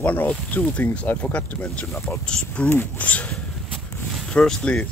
one or two things I forgot to mention about spruce. Firstly,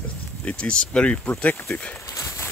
it is very protective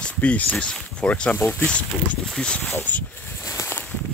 species. For example, this spruce, the fish house,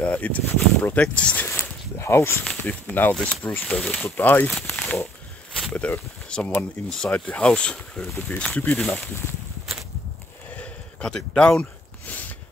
uh, it protects the house if now this spruce were to die or whether someone inside the house were to be stupid enough to cut it down,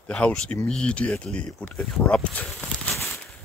the house immediately would erupt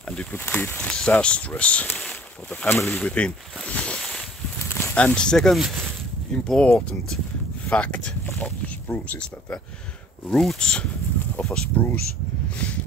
and it would be disastrous for the family within. And second important fact about spruce is that the roots of a spruce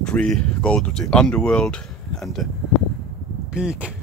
tree go to the underworld and the peak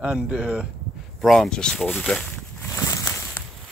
and uh, branches go to the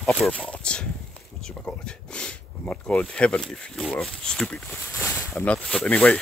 upper parts. What should I call it? I might call it heaven if you are stupid. I'm not. But anyway,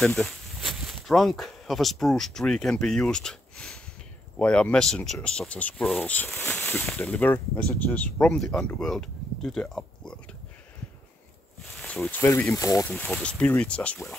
then the trunk of a spruce tree can be used via messengers such as squirrels to deliver messages from the underworld to the upworld. So it's very important for the spirits as well.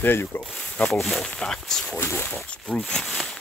There you go. A couple more facts for you about spruce.